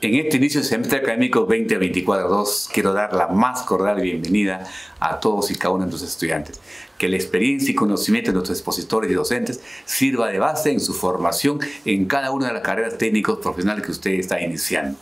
En este inicio del semestre académico 2024-2 quiero dar la más cordial bienvenida a todos y cada uno de nuestros estudiantes. Que la experiencia y conocimiento de nuestros expositores y docentes sirva de base en su formación en cada una de las carreras técnicos profesionales que usted está iniciando.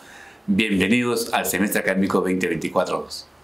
Bienvenidos al semestre académico 2024-2.